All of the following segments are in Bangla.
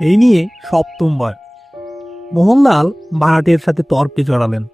এই নিয়ে সপ্তমবার। মোহনলাল ভাড়াটের সাথে তর্কে জড়ালেন।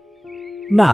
না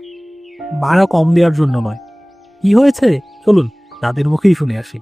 ভাড়া কম দেওয়ার জন্য নয়। কি হয়েছে চলুন তাদের মুখেই শুনে আসি।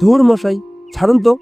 ধুর মশাই ছাড়ুন তো।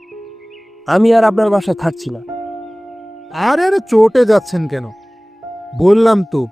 আমি আর আপনার বাসায় থাকছি না। আরে আরে চটে যাচ্ছেন কেন? বললাম তো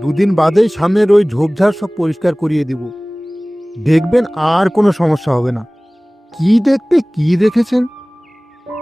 দুদিন বাদেই সামনের ওই ঝোপঝাড় সব পরিষ্কার করিয়ে দিব। দেখবেন আর কোনো সমস্যা হবে না। কি দেখতে কি দেখেছেন?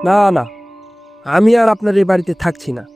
না না আমি আর আপনার এই বাড়িতে থাকছি না।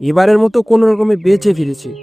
এবারের মতো কোনো রকমে বেঁচে ফিরেছি।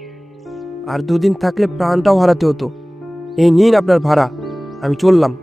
আর দুদিন থাকলে প্রাণটাও হারাতে হতো। এই নিন আপনার ভাড়া আমি চললাম।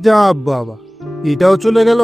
যা বাবা এটাও চলে গেল।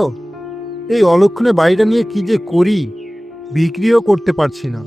এই অলক্ষণে বাড়িটা নিয়ে কি যে করি বিক্রিও করতে পারছি না।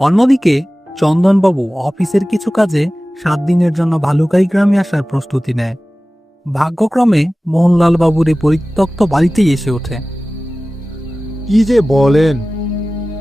অন্যদিকে চন্দনবাবু অফিসের কিছু কাজে সাত দিনের জন্য ভালুকাই গ্রামে আসার প্রস্তুতি নেয়। ভাগ্যক্রমে মোহনলাল বাবুর এই পরিত্যক্ত বাড়িতেই এসে ওঠে। কি যে বলেন,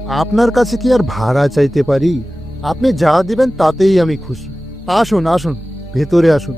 আপনার কাছে কি আর ভাড়া চাইতে পারি? আপনি যা দিবেন তাতেই আমি খুশি। আসুন আসুন, ভেতরে আসুন।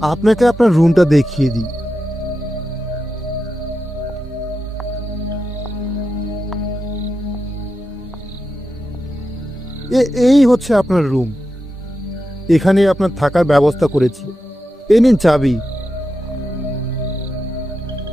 আপনাকে আপনার রুমটা দেখিয়ে দিই। এই হচ্ছে আপনার রুম। এখানে আপনার থাকার ব্যবস্থা করেছি। এ নিন চাবি।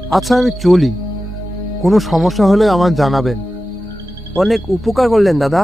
আচ্ছা আমি চলি। কোনো সমস্যা হলে আমার জানাবেন। অনেক উপকার করলেন দাদা।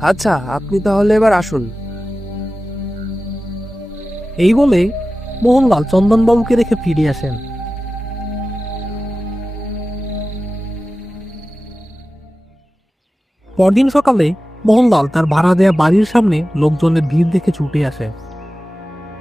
আচ্ছা আপনি তাহলে এবার আসুন। এই বলে মোহনলাল চন্দনবাবুকে রেখে ফিরে আসেন। পরদিন সকালে মোহনলাল তার ভাড়া দেয়া বাড়ির সামনে লোকজনের ভিড় দেখে ছুটে আসে।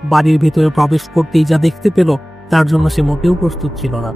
বাড়ির ভেতরে প্রবেশ করতেই যা দেখতে পেল, তার জন্য সে মোটেও প্রস্তুত ছিল না।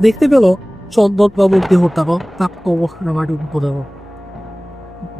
দেখতে পেল চন্দনবাবুর দেহটা রক্তাক্ত অবস্থায় মাটির উপরে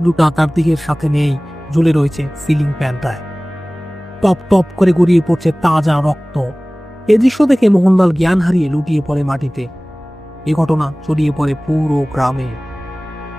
দুটা তার দিকের সাথে নেই ঝুলে রয়েছে সিলিং ফ্যানটায়। টপ টপ করে গড়িয়ে পড়ছে তাজা রক্ত। এ দৃশ্য দেখে মোহনলাল জ্ঞান হারিয়ে লুটিয়ে পড়ে মাটিতে। এ ঘটনা ছড়িয়ে পড়ে পুরো গ্রামে।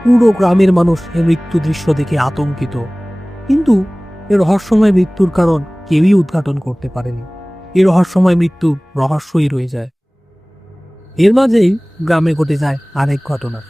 পুরো গ্রামের মানুষ এ মৃত্যু দৃশ্য দেখে আতঙ্কিত। কিন্তু এ রহস্যময় মৃত্যুর কারণ কেউই উদ্ঘাটন করতে পারেনি। এ রহস্যময় মৃত্যু রহস্যই রয়ে যায়। এর মাঝেই গ্রামে ঘটে যায় আরেক ঘটনা।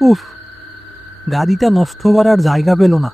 উফ, গাড়িটা নষ্ট আর জায়গা পেল না।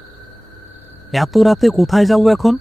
এত রাতে কোথায় যাব এখন?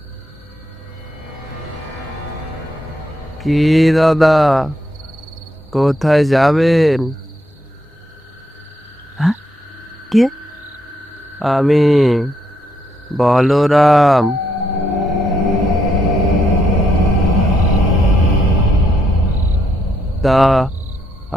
কি দাদা? কোথায় যাবেন হ্যাঁ? কে? আমি বলরাম তা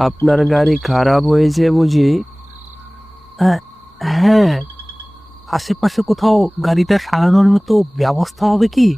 আপনার গাড়ি খারাপ হয়েছে বুঝি? হ্যাঁ আশেপাশে কোথাও গাড়িটা সারানোর মতো ব্যবস্থা হবে কি?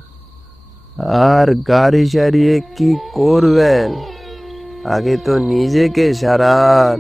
আর গাড়ি সারিয়ে কি করবেন? আগে তো নিজেকে সারান।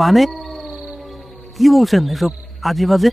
মানে কি বলছেন এসব আজে বাজে?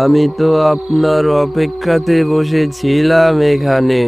আমি তো আপনার অপেক্ষাতে বসেছিলাম এখানে।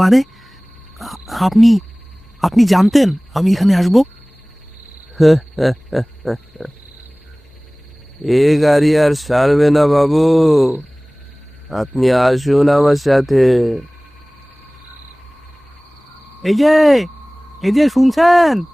মানে আপনি আপনি জানতেন আমি এখানে আসব? এ গাড়ি আর সারবে না বাবু। আপনি আসুন আমার সাথে। এই যে এই যে শুনছেন?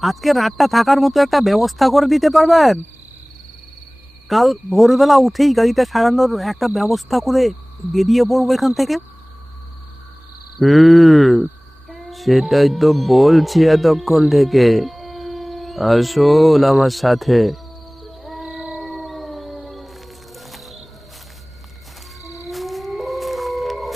আজকে রাতটা থাকার মতো একটা ব্যবস্থা করে দিতে পারবেন? কাল ভোরবেলা উঠেই গাড়িটা সারানোর একটা ব্যবস্থা করে বেরিয়ে পড়ব এখান থেকে। হুম, সেটাই তো বলছি এতক্ষণ থেকে। আসুন আমার সাথে।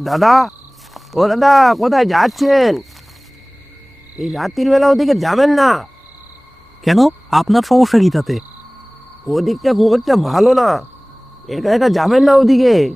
দাদা ও দাদা কোথায় যাচ্ছেন? এই রাত্রির বেলা ওদিকে যাবেন না। কেন? আপনার সমস্যা কি তাতে? ওদিকটা খুব একটা ভালো না। একা একা যাবেন না ওদিকে।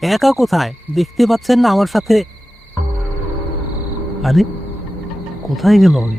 একা কোথায়? দেখতে পাচ্ছেন না আমার সাথে। আরে কোথায় গেল উনি?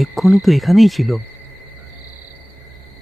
এক্ষুনি তো এখানেই ছিল।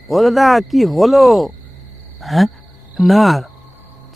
ও দাদা কি হলো? হ্যাঁ? না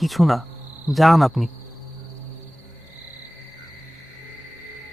কিছু না। যান আপনি।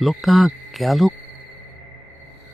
লোকটা গেল।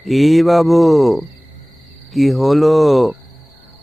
কি বাবু কি হলো?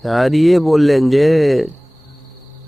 দাঁড়িয়ে বললেন যে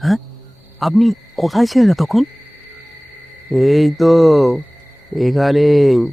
হ্যাঁ? আপনি কোথায় ছিলেন তখন এই তো এখানেই।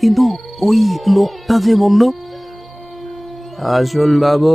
কিন্তু ওই লোকটা যে বলল আসুন বাবু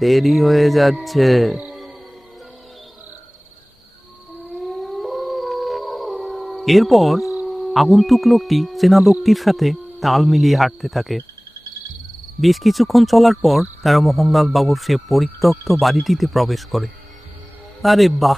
দেরি হয়ে যাচ্ছে। এরপর আগন্তুক লোকটি চেনা লোকটির সাথে তাল মিলিয়ে হাঁটতে থাকে। বেশ কিছুক্ষণ চলার পর তারা মোহনলাল বাবুর সে পরিত্যক্ত বাড়িটিতে প্রবেশ করে। আরে বাহ!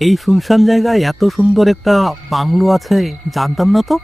এই শুনশান জায়গায় এত সুন্দর একটা বাংলো আছে জানতাম না তো।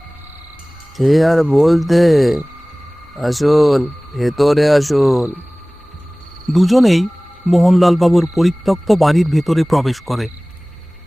সে আর বলতে আসুন ভেতরে আসুন। দুজনেই মোহনলাল বাবুর পরিত্যক্ত বাড়ির ভেতরে প্রবেশ করে।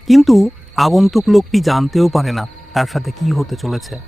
কিন্তু আগন্তুক লোকটি জানতেও পারে না তার সাথে কি হতে চলেছে।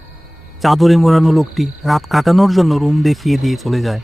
চাদরে মোড়ানো লোকটি রাত কাটানোর জন্য রুম দেখিয়ে দিয়ে চলে যায়।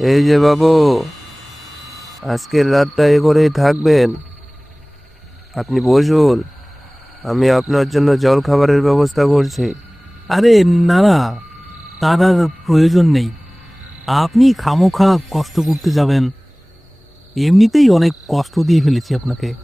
এই যে বাবু আজকের রাতটা এ করেই থাকবেন। আপনি বসুন আমি আপনার জন্য জল খাবারের ব্যবস্থা করছি। আরে না না তার আর প্রয়োজন নেই। আপনি খামোখা কষ্ট করতে যাবেন। এমনিতেই অনেক কষ্ট দিয়ে ফেলেছি আপনাকে।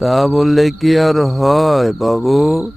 তা বললে কি আর হয়, বাবু?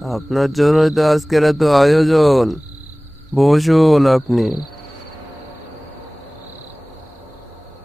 আপনার জন্যই তো আজকের এত আয়োজন। বসুন আপনি।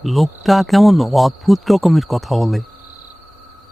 লোকটা কেমন অদ্ভুত রকমের কথা বলে।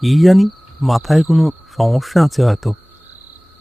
কি জানি, মাথায় কোনো সমস্যা আছে হয়তো।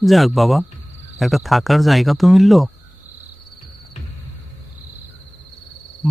যাক বাবা, একটা থাকার জায়গা তো মিলল।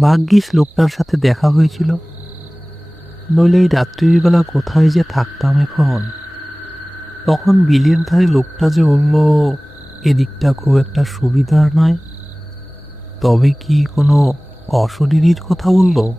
ভাগ্যিস লোকটার সাথে দেখা হয়েছিল। নইলে এই রাত্রিবেলা কোথায় যে থাকতাম এখন? তখন বিলের ধারে লোকটা যে বলল, এদিকটা খুব একটা সুবিধার নয়। তবে কি কোনো অশরীরীর কথা বলল?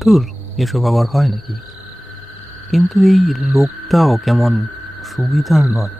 তোর এসব আবার হয় নাকি? কিন্তু এই লোকটাও কেমন সুবিধার নয়।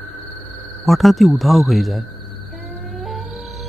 হঠাৎই উধাও হয়ে যায়।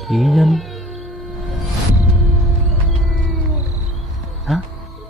কে জানি?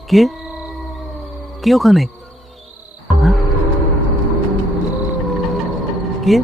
কে? কে ওখানে? হ্যাঁ? কে?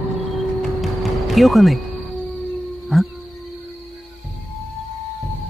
কে ওখানে? হ্যাঁ?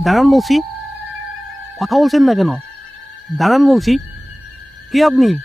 দাঁড়ান বলছি। কথা বলছেন না কেন? দাঁড়ান বলছি। কে আপনি?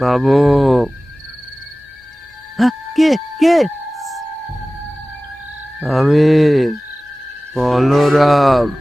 বাবু। হ্যাঁ কে? কে? আমি বলরাম।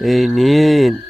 এই নিন।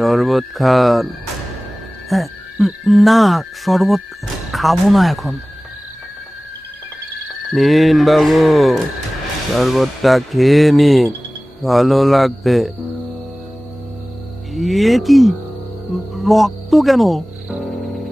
শরবত খান। উম, না শরবত খাব না এখন। নিন বাবু শরবতটা খেয়ে নিন ভালো লাগবে। এ কি রক্ত কেন?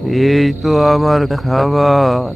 এই তো আমার খাবার।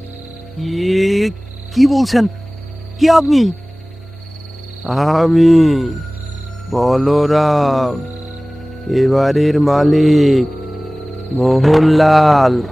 এ কি বলছেন? কে আপনি? আমি বলরাম। এবারের মালিক মোহনলাল।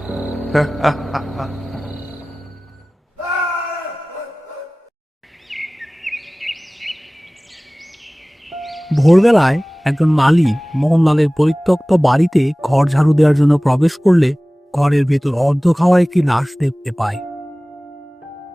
ভোরবেলায় একজন মালি মোহনলালের পরিত্যক্ত বাড়িতে ঘর ঝাড়ু দেওয়ার জন্য প্রবেশ করলে ঘরের ভেতর অর্ধ খাওয়া একটি লাশ দেখতে পায়।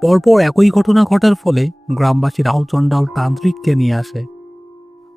পরপর একই ঘটনা ঘটার ফলে গ্রামবাসী রাহুল চণ্ডাল তান্ত্রিককে নিয়ে আসে।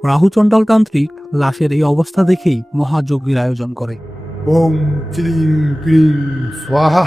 রাহু চণ্ডাল তান্ত্রিক লাশের এই অবস্থা দেখেই মহাযজ্ঞের আয়োজন করে। ওম ক্লিং ক্লিং স্বাহা।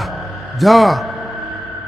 যা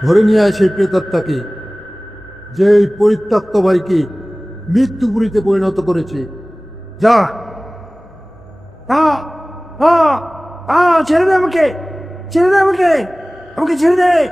ধরে নিয়ে আয় সেই প্রেতাত্মাকে যে এই পরিত্যক্ত বাড়িকে মৃত্যুপুরীতে পরিণত করেছে। যা। ছেড়ে দে আমাকে। ছেড়ে দে আমাকে। আমাকে ছেড়ে দে।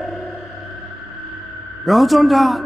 রাহুচন্ডা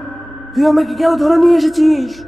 তুই আমাকে কেন ধরে নিয়ে এসেছিস?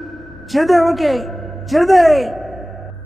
ছেড়ে দে আমাকে। ছেড়ে দে।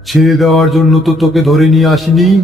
ছেড়ে দেওয়ার জন্য তো তোকে ধরে নিয়ে আসিনি।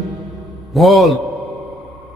বল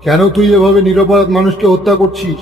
কেন তুই এভাবে নিরপরাধ মানুষকে হত্যা করছিস?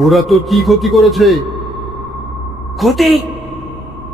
ওরা তোর কি ক্ষতি করেছে? ক্ষতি?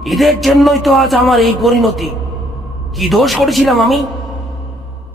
এদের জন্যই তো আজ আমার এই পরিণতি। কি দোষ করেছিলাম আমি?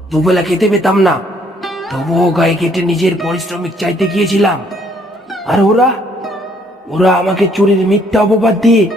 দুবেলা খেতে পেতাম না। তবুও গায়ে কেটে নিজের পরিশ্রমিক চাইতে গিয়েছিলাম। আর ওরা? ওরা আমাকে চুরির মিথ্যা অপবাদ দিয়ে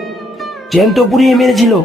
জ্যান্ত পুড়িয়ে মেরেছিল।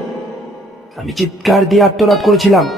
আমি চিৎকার দিয়ে আত্মরাত করেছিলাম।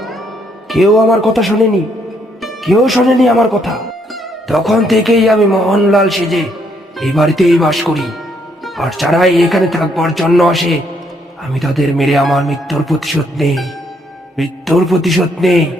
কেউ আমার কথা শোনেনি। কেউ শোনেনি আমার কথা। তখন থেকেই আমি মোহনলাল সেজে এই বাড়িতেই বাস করি। আর যারাই এখানে থাকবার জন্য আসে আমি তাদের মেরে আমার মৃত্যুর প্রতিশোধ নেই। মৃত্যুর প্রতিশোধ নেই।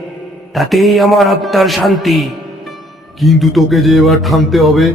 তাতেই আমার আত্মার শান্তি। কিন্তু তোকে যে এবার থামতে হবে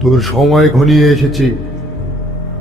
তোর সময় ঘনিয়ে এসেছে।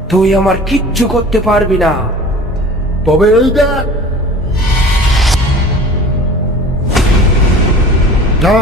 তুই আমার কিচ্ছু করতে পারবি না। তবে এই দেখ। যা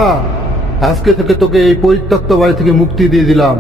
আজকে থেকে তোকে এই পরিত্যক্ত বাড়ি থেকে মুক্তি দিয়ে দিলাম।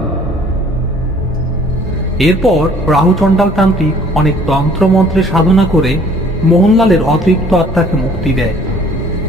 এরপর রাহু চণ্ডাল তান্ত্রিক অনেক তন্ত্রমন্ত্রে সাধনা করে মোহনলালের অতিরিক্ত আত্মাকে মুক্তি দেয়।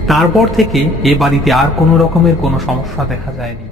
তারপর থেকে এ বাড়িতে আর কোনো রকমের কোনো সমস্যা দেখা যায়নি।